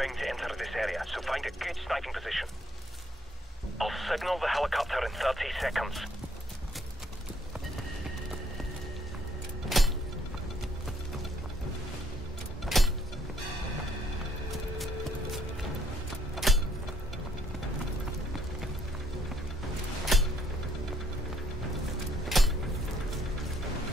bound to enter this area, so find a good sniping position. I'll signal the helicopter in 30 seconds.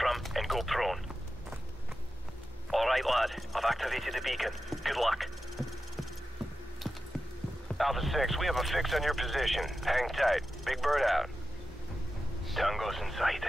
From and go prone. Alright lad, I've activated the beacon. Good luck. Alpha 6, we have a fix on your position. Hang tight. Big Bird out. Tango's in sight.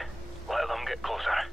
Let them get closer.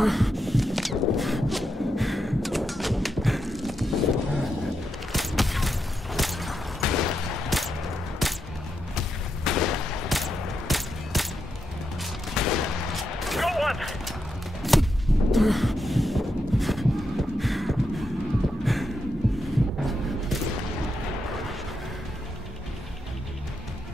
Enemy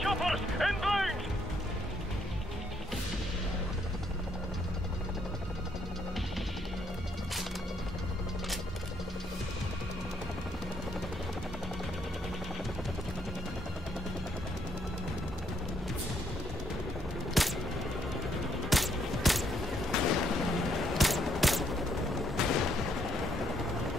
choppers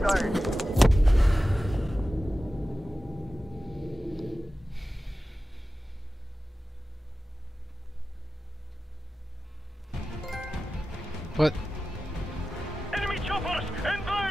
What? Enemy choppers inbound.